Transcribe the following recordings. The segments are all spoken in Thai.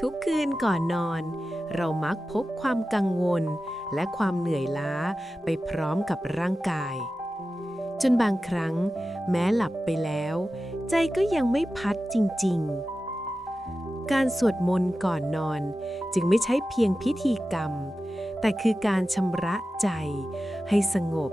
ทุกคืนก่อนนอน เรามักพบความกังวล และความเหนื่อยล้าไปพร้อมกับร่างกาย จนบางครั้ง แม้หลับไปแล้ว ใจก็ยังไม่พัดจริง ๆ การสวดมนต์ก่อนนอน จึงไม่ใช่เพียงพิธีกรรม แต่คือการชำระใจ ให้สงบ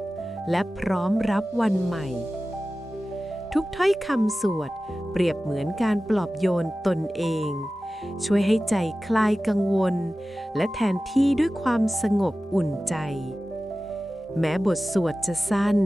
และพร้อมรับวันใหม่ ทุกถ้อยคำสวด เปรียบเหมือนการปลอบโยนตนเอง ช่วยให้ใจคลายกังวล และแทนที่ด้วยความสงบอุ่นใจ แม้บทสวดจะสั้น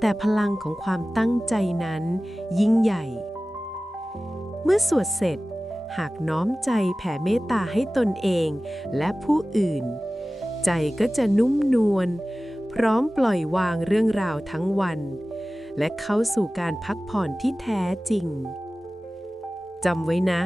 แต่พลังของความตั้งใจนั้นยิ่งใหญ่ เมื่อสวดเสร็จ หากน้อมใจแผ่เมตตาให้ตนเองและผู้อื่น ใจก็จะนุ่มนวลพร้อมปล่อยวางเรื่องราวทั้งวัน และเข้าสู่การพักผ่อนที่แท้จริง จำไว้นะ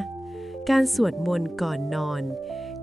การสวดมนต์ก่อนนอน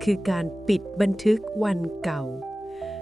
คือการปิดบันทึกวันเก่า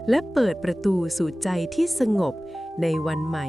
และเปิดประตูสู่ใจที่สงบในวันใหม่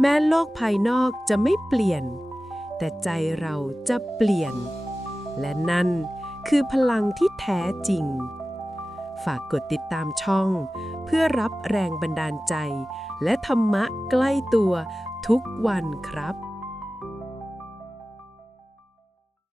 แม้โลกภายนอกจะไม่เปลี่ยน แต่ใจเราจะเปลี่ยน และนั่นคือพลังที่แท้จริง ฝากกดติดตามช่อง เพื่อรับแรงบันดาลใจ และธรรมะใกล้ตัวทุกวันครับ